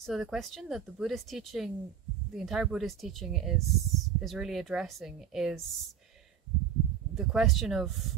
So the question that the Buddhist teaching, the entire Buddhist teaching is is really addressing is the question of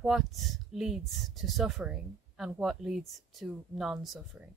what leads to suffering and what leads to non-suffering.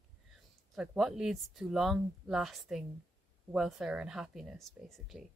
Like what leads to long-lasting welfare and happiness, basically,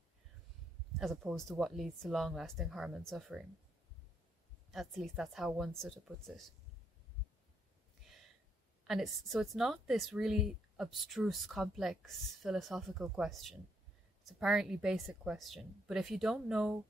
as opposed to what leads to long-lasting harm and suffering. At least that's how one sutta puts it. And it's so it's not this really abstruse, complex philosophical question. It's apparently basic question, but if you don't know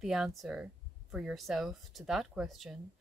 the answer for yourself to that question,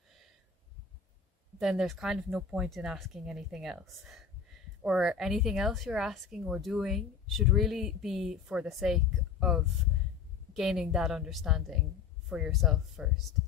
then there's kind of no point in asking anything else. Or anything else you're asking or doing should really be for the sake of gaining that understanding for yourself first.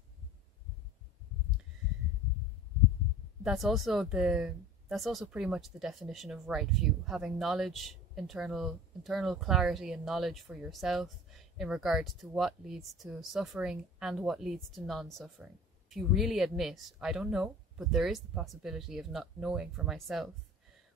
That's also the that's also pretty much the definition of right view, having knowledge, internal internal clarity and knowledge for yourself in regard to what leads to suffering and what leads to non-suffering. If you really admit, I don't know, but there is the possibility of not knowing for myself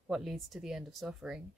what leads to the end of suffering,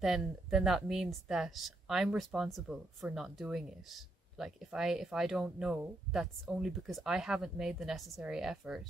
then then that means that I'm responsible for not doing it. Like if I if I don't know, that's only because I haven't made the necessary effort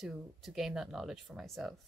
to to gain that knowledge for myself.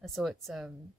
And so it's um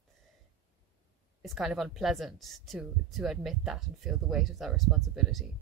it's kind of unpleasant to to admit that and feel the weight of that responsibility.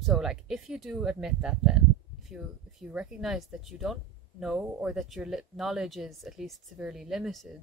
So like if you do admit that then if you if you recognize that you don't know or that your li- knowledge is at least severely limited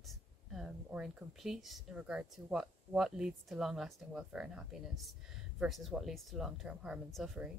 um, or incomplete in regard to what what leads to long lasting welfare and happiness versus what leads to long term harm and suffering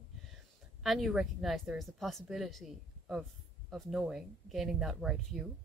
and you recognize there is a possibility of of knowing, gaining that right view,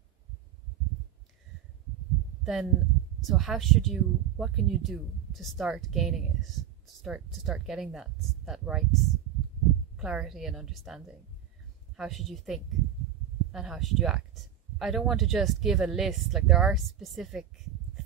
then so how should you what can you do to start gaining it? To start to start getting that that right clarity and understanding? How should you think and how should you act? I don't want to just give a list, like there are specific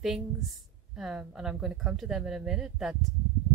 things, um, and I'm going to come to them in a minute, that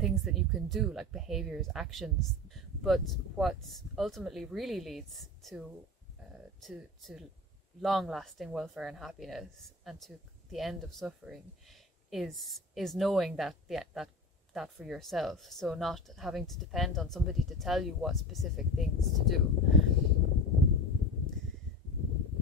things that you can do, like behaviors, actions but what ultimately really leads to uh, to to long lasting welfare and happiness and to the end of suffering is is knowing that the, that that for yourself. So not having to depend on somebody to tell you what specific things to do.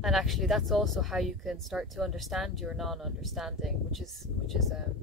And actually that's also how you can start to understand your non-understanding which is which is um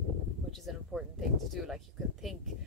which is an important thing to do. Like you can think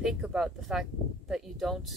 think about the fact that you don't.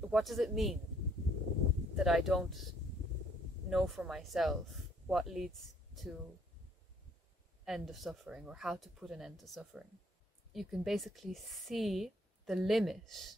What does it mean that I don't know for myself what leads to end of suffering or how to put an end to suffering? You can basically see the limit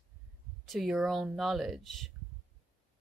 to your own knowledge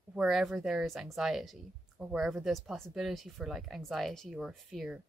wherever there is anxiety or wherever there's possibility for like anxiety or fear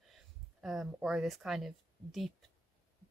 um, or this kind of deep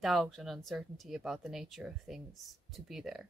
doubt and uncertainty about the nature of things to be there.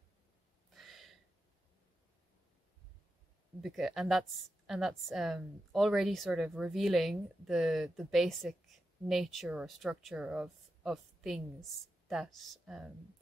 Because and that's and that's um, already sort of revealing the the basic nature or structure of of things that um,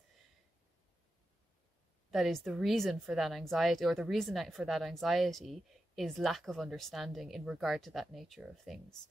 that is the reason for that anxiety or the reason for that anxiety is lack of understanding in regard to that nature of things.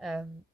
Um,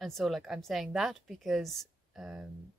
and so like i'm saying that because um,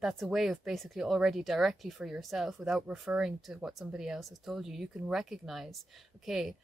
that's a way of basically already directly for yourself without referring to what somebody else has told you. You can recognize okay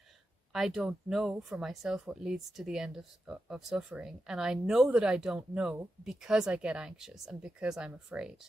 i don't know for myself what leads to the end of of suffering and i know that i don't know because i get anxious and because i'm afraid.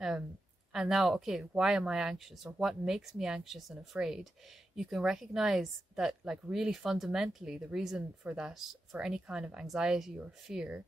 Um and now okay why am i anxious or what makes me anxious and afraid? You can recognize that like really fundamentally the reason for that for any kind of anxiety or fear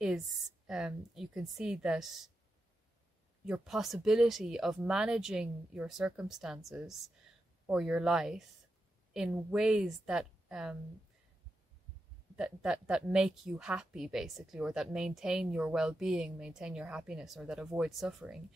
is um, you can see that your possibility of managing your circumstances or your life in ways that um, that that that make you happy basically or that maintain your well-being maintain your happiness or that avoid suffering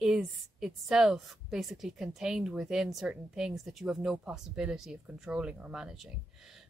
is itself basically contained within certain things that you have no possibility of controlling or managing.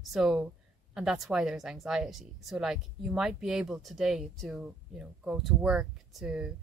So and that's why there's anxiety so like you might be able today to you know go to work to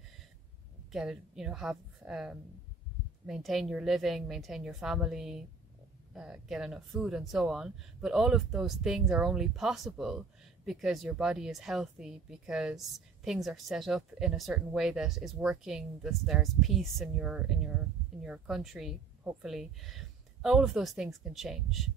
get it you know have um, maintain your living maintain your family uh, get enough food and so on. But all of those things are only possible because your body is healthy, because things are set up in a certain way that is working. This, there's peace in your in your in your country, hopefully. All of those things can change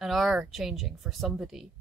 and are changing for somebody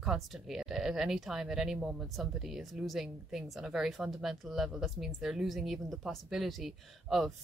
constantly at, at any time at any moment somebody is losing things on a very fundamental level. That means they're losing even the possibility of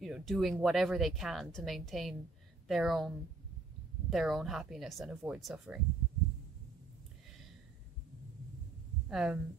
you know doing whatever they can to maintain their own their own happiness and avoid suffering. Um,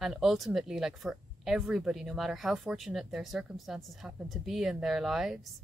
and ultimately like for everybody no matter how fortunate their circumstances happen to be in their lives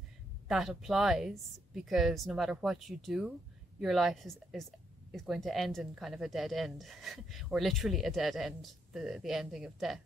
that applies because no matter what you do your life is, is is going to end in kind of a dead end or literally a dead end the the ending of death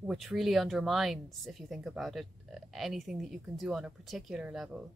which really undermines if you think about it anything that you can do on a particular level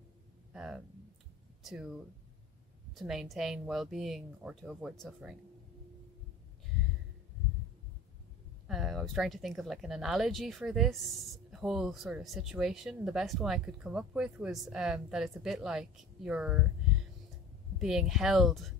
um, to to maintain well-being or to avoid suffering. Uh, I was trying to think of like an analogy for this whole sort of situation. The best one I could come up with was um, that it's a bit like you're being held,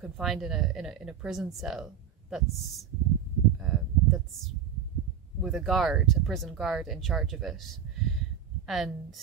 confined in a in a in a prison cell that's um, that's with a guard, a prison guard in charge of it, and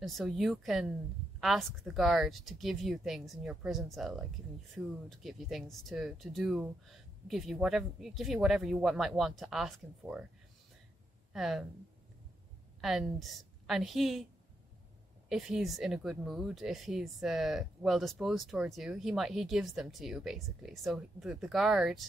and so you can ask the guard to give you things in your prison cell, like give you food, give you things to to do, give you whatever give you whatever you might want to ask him for. Um, and and he if he's in a good mood, if he's uh, well disposed towards you, he might he gives them to you basically. So the the guard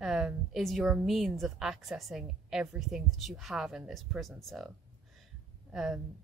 um, is your means of accessing everything that you have in this prison cell. Um,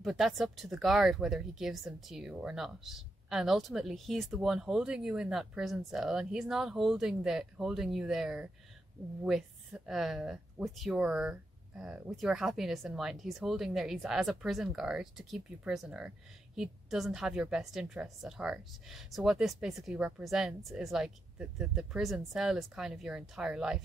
but that's up to the guard whether he gives them to you or not. And ultimately, he's the one holding you in that prison cell, and he's not holding the holding you there with uh, with your uh, with your happiness in mind. He's holding there, he's as a prison guard to keep you prisoner. He doesn't have your best interests at heart. So, what this basically represents is like the, the, the prison cell is kind of your entire life,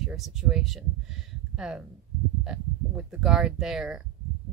your situation, um, uh, with the guard there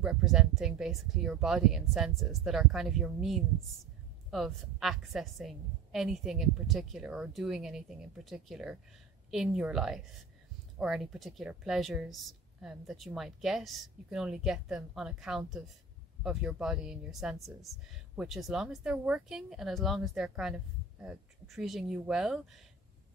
representing basically your body and senses that are kind of your means of accessing anything in particular or doing anything in particular in your life or any particular pleasures um, that you might get, you can only get them on account of of your body and your senses. Which, as long as they're working and as long as they're kind of uh, treating you well,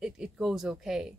it, it goes okay.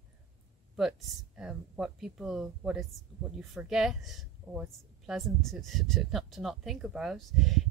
But um, what people, what it's, what you forget, or what's pleasant to, to, not to not think about,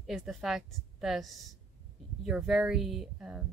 is the fact that you're very um,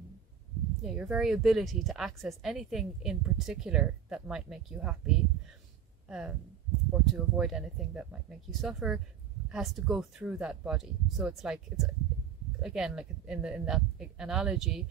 yeah, your very ability to access anything in particular that might make you happy um, or to avoid anything that might make you suffer has to go through that body. So it's like it's again like in the in that analogy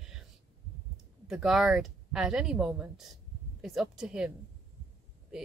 the guard at any moment it's up to him.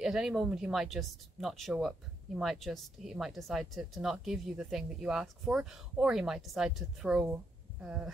At any moment he might just not show up. He might just he might decide to, to not give you the thing that you ask for or he might decide to throw uh,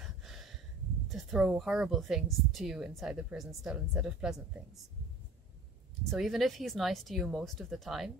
to throw horrible things to you inside the prison cell instead of pleasant things so even if he's nice to you most of the time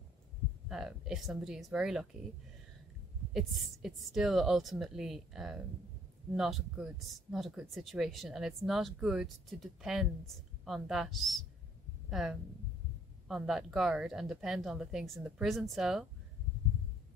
um, if somebody is very lucky, it's it's still ultimately um, not a good not a good situation, and it's not good to depend on that um, on that guard and depend on the things in the prison cell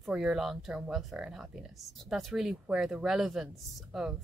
for your long term welfare and happiness. So that's really where the relevance of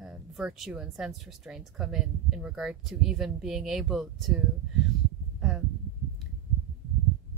um, virtue and sense restraint come in, in regard to even being able to um,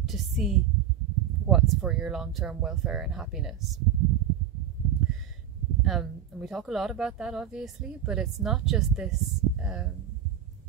to see what's for your long term welfare and happiness. Um, and we talk a lot about that, obviously, but it's not just this um,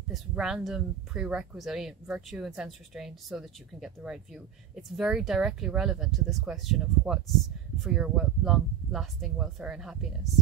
this random prerequisite, virtue and sense restraint, so that you can get the right view. It's very directly relevant to this question of what's for your well, long lasting welfare and happiness.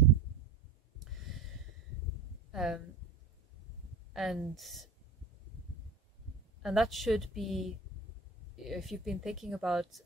Um, and and that should be if you've been thinking about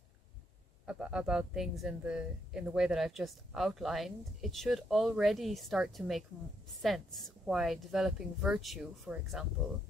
about, things in the in the way that I've just outlined, it should already start to make sense why developing virtue, for example,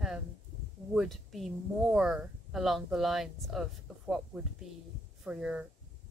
um, would be more along the lines of, of what would be for your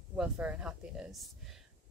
welfare and happiness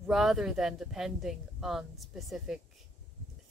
rather than depending on specific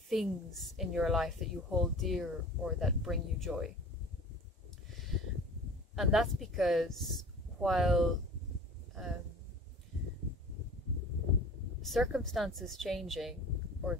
things in your life that you hold dear or that bring you joy. And that's because while um, circumstances changing or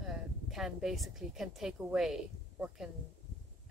uh, can basically can take away or can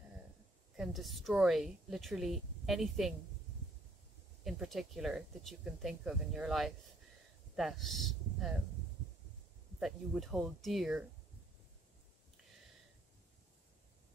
uh, can destroy literally anything in particular that you can think of in your life that um, that you would hold dear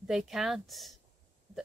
they can't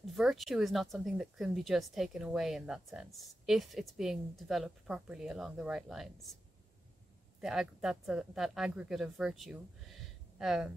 virtue is not something that can be just taken away in that sense. If it's being developed properly along the right lines the ag- that's a, that aggregate of virtue um,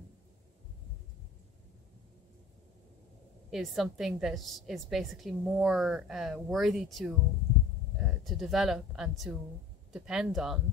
is something that is basically more uh, worthy to uh, to develop and to depend on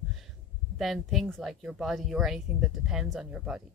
than things like your body or anything that depends on your body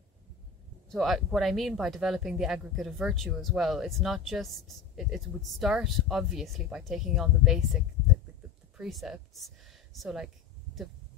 so I, what I mean by developing the aggregate of virtue as well, it's not just it, it would start obviously by taking on the basic the, the, the precepts. So like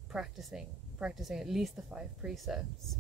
practicing practicing at least the five precepts,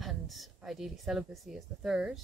and ideally celibacy is the third.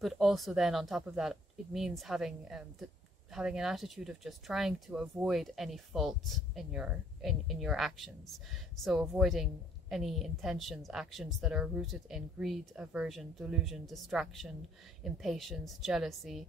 But also then on top of that, it means having um, having an attitude of just trying to avoid any fault in your in, in your actions. So avoiding any intentions, actions that are rooted in greed, aversion, delusion, distraction, impatience, jealousy.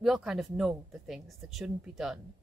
We all kind of know the things that shouldn't be done,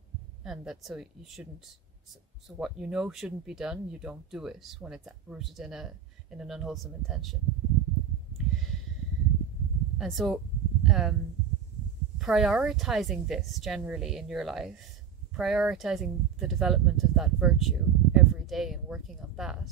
and that so you shouldn't. So, so what you know shouldn't be done, you don't do it when it's rooted in a in an unwholesome intention. And so, um, prioritizing this generally in your life, prioritizing the development of that virtue every day and working on that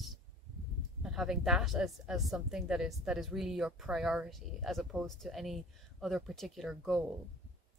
and having that as, as something that is that is really your priority as opposed to any other particular goal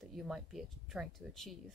that you might be trying to achieve.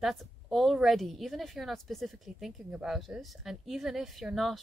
That's already even if you're not specifically thinking about it and even if you're not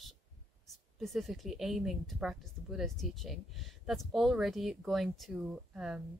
specifically aiming to practice the buddha's teaching that's already going to um,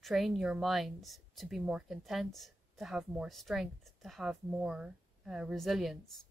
train your mind to be more content to have more strength to have more uh, resilience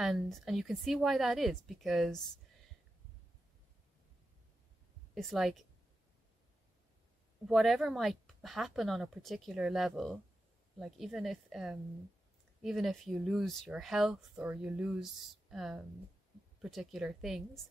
and and you can see why that is because it's like whatever might happen on a particular level like even if um even if you lose your health or you lose um particular things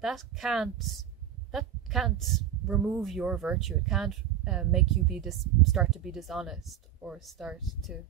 that can't that can't remove your virtue. It can't uh, make you be dis- start to be dishonest or start to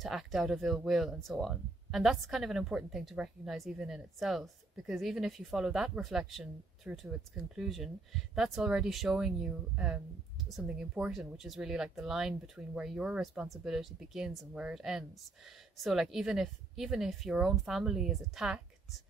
to act out of ill will and so on and that's kind of an important thing to recognize even in itself because even if you follow that reflection through to its conclusion that's already showing you um, something important which is really like the line between where your responsibility begins and where it ends. So like even if even if your own family is attacked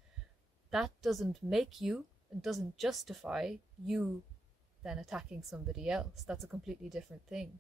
that doesn't make you and doesn't justify you then attacking somebody else. That's a completely different thing.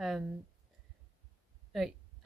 Um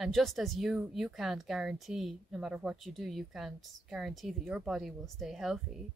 and just as you you can't guarantee no matter what you do you can't guarantee that your body will stay healthy.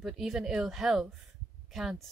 But even ill health can't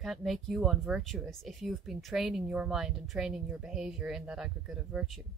can't make you unvirtuous if you've been training your mind and training your behavior in that aggregate of virtue.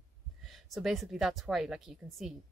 So basically that's why like you can see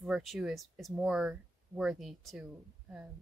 virtue is is more worthy to um,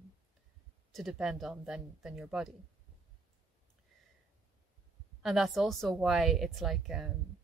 to depend on than than your body. And that's also why it's like um,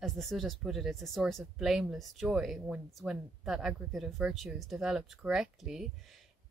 as the suttas put it, it's a source of blameless joy when when that aggregate of virtue is developed correctly.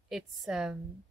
It's um,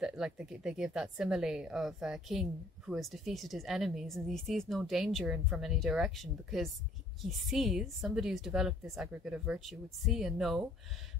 that like they they give that simile of a king who has defeated his enemies and he sees no danger in from any direction because he sees somebody who's developed this aggregate of virtue would see and know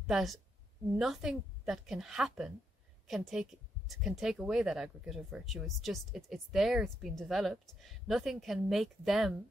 that nothing that can happen can take can take away that aggregate of virtue. It's just it, it's there. It's been developed. Nothing can make them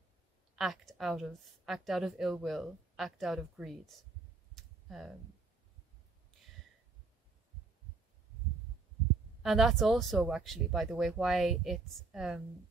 act out of act out of ill will, act out of greed. Um, and that's also actually, by the way, why it's um,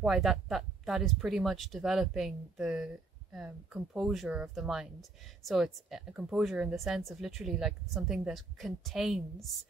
why that that that is pretty much developing the um, composure of the mind. So it's a composure in the sense of literally like something that contains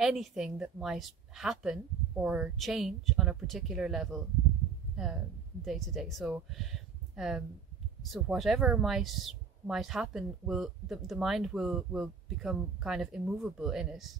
anything that might happen or change on a particular level day to day. So, um, so whatever might might happen will the, the mind will will become kind of immovable in it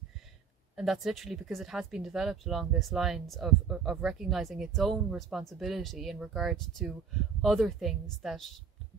and that's literally because it has been developed along this lines of of recognizing its own responsibility in regards to other things that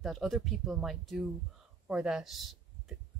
that other people might do or that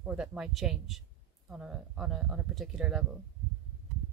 or that might change on a on a on a particular level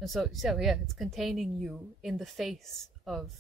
and so so yeah it's containing you in the face of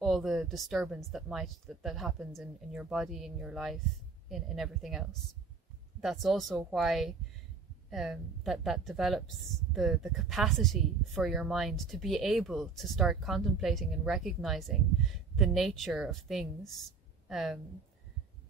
all the disturbance that might that, that happens in, in your body in your life in, in everything else. That's also why um, that that develops the the capacity for your mind to be able to start contemplating and recognizing the nature of things um,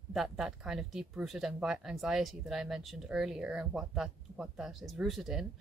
that that kind of deep rooted anxiety that I mentioned earlier and what that what that is rooted in.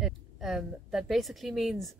It, um, that basically means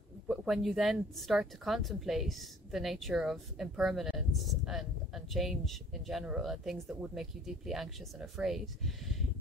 when you then start to contemplate the nature of impermanence and, and change in general and things that would make you deeply anxious and afraid,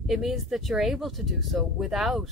it means that you're able to do so without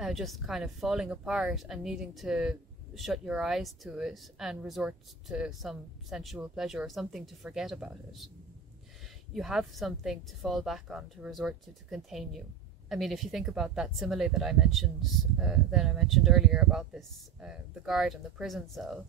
uh, just kind of falling apart and needing to shut your eyes to it and resort to some sensual pleasure or something to forget about it. You have something to fall back on, to resort to, to contain you. I mean, if you think about that simile that I mentioned, uh, that I mentioned earlier about this, uh, the guard and the prison cell,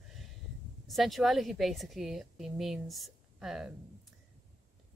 sensuality basically means um,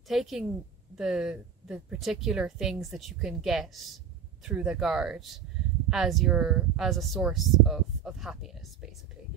taking the the particular things that you can get through the guard as your as a source of of happiness, basically.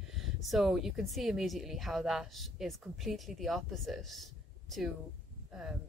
So you can see immediately how that is completely the opposite to um,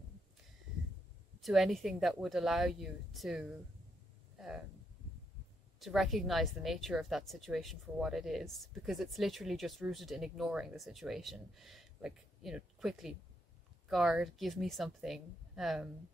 to anything that would allow you to um, to recognize the nature of that situation for what it is because it's literally just rooted in ignoring the situation. Like you know quickly guard give me something um,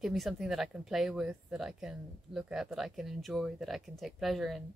give me something that i can play with that i can look at that i can enjoy that i can take pleasure in.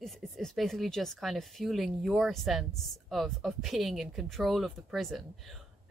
It's, it's, it's basically just kind of fueling your sense of, of being in control of the prison.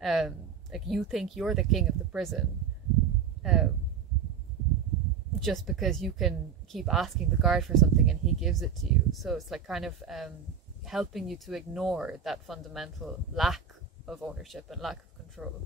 Um, like you think you're the king of the prison uh, just because you can keep asking the guard for something and he gives it to you. So it's like kind of um, helping you to ignore that fundamental lack of ownership and lack of control.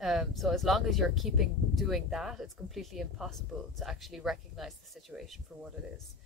Um, so as long as you're keeping doing that, it's completely impossible to actually recognize the situation for what it is.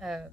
Um,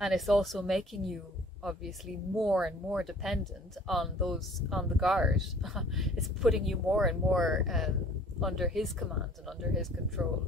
and it's also making you obviously more and more dependent on those on the guard. It's putting you more and more um, under his command and under his control.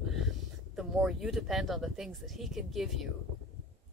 The more you depend on the things that he can give you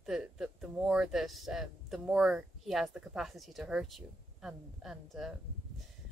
the the, the more that um, the more he has the capacity to hurt you and and um,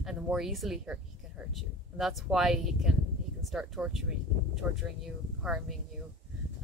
and the more easily he can hurt you. And that's why he can he can start torturing torturing you harming you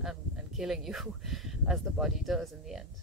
and, and killing you as the body does in the end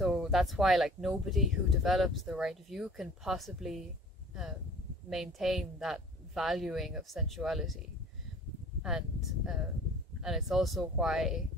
so that's why like nobody who develops the right view can possibly um, maintain that valuing of sensuality. And uh, and it's also why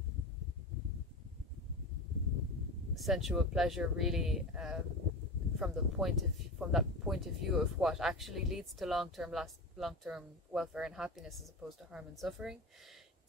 sensual pleasure really um, from the point of from that point of view of what actually leads to long-term last long-term welfare and happiness as opposed to harm and suffering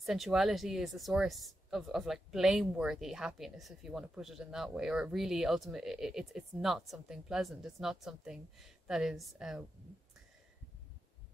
sensuality is a source of, of like blameworthy happiness if you want to put it in that way or really ultimate it, it's it's not something pleasant it's not something that is uh,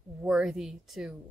worthy to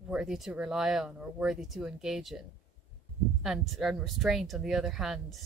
worthy to rely on or worthy to engage in. And and restraint on the other hand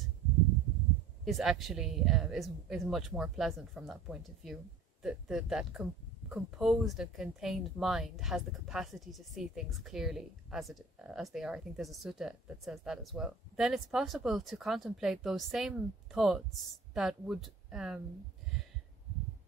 is actually uh, is is much more pleasant from that point of view. That that that com- composed and contained mind has the capacity to see things clearly as it as they are. I think there's a sutta that says that as well. Then it's possible to contemplate those same thoughts that would um,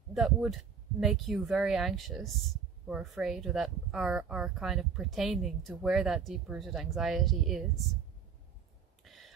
that would make you very anxious or afraid, or that are are kind of pertaining to where that deep rooted anxiety is,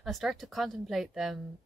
and start to contemplate them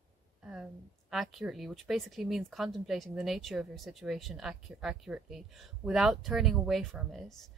um, accurately, which basically means contemplating the nature of your situation accu- accurately without turning away from it,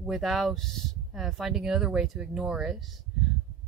without uh, finding another way to ignore it,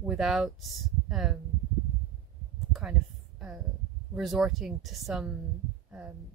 without um, kind of uh, resorting to some um,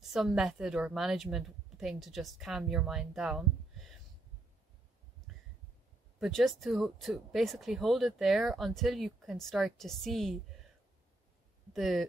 some method or management thing to just calm your mind down. but just to to basically hold it there until you can start to see the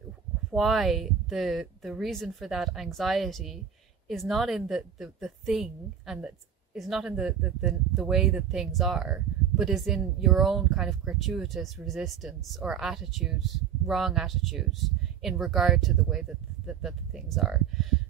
why the the reason for that anxiety is not in the the, the thing and that is not in the, the the the way that things are but is in your own kind of gratuitous resistance or attitude wrong attitude in regard to the way that that, that the things are.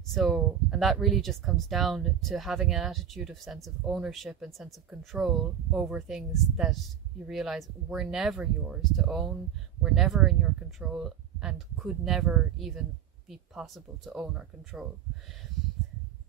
So and that really just comes down to having an attitude of sense of ownership and sense of control over things that you realize were never yours to own were never in your control and could never even be possible to own or control.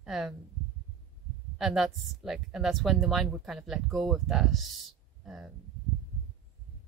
Um and that's like and that's when the mind would kind of let go of that um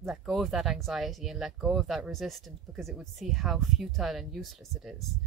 let go of that anxiety and let go of that resistance because it would see how futile and useless it is.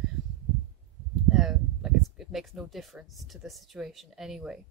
Um, like it makes no difference to the situation anyway.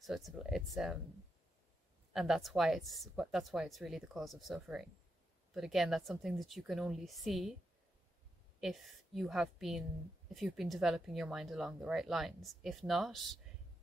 So it's it's um and that's why it's what that's why it's really the cause of suffering but again that's something that you can only see if you have been if you've been developing your mind along the right lines. If not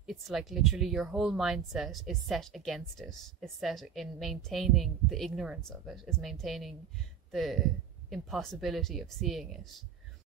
it's like literally your whole mindset is set against it is set in maintaining the ignorance of it is maintaining the impossibility of seeing it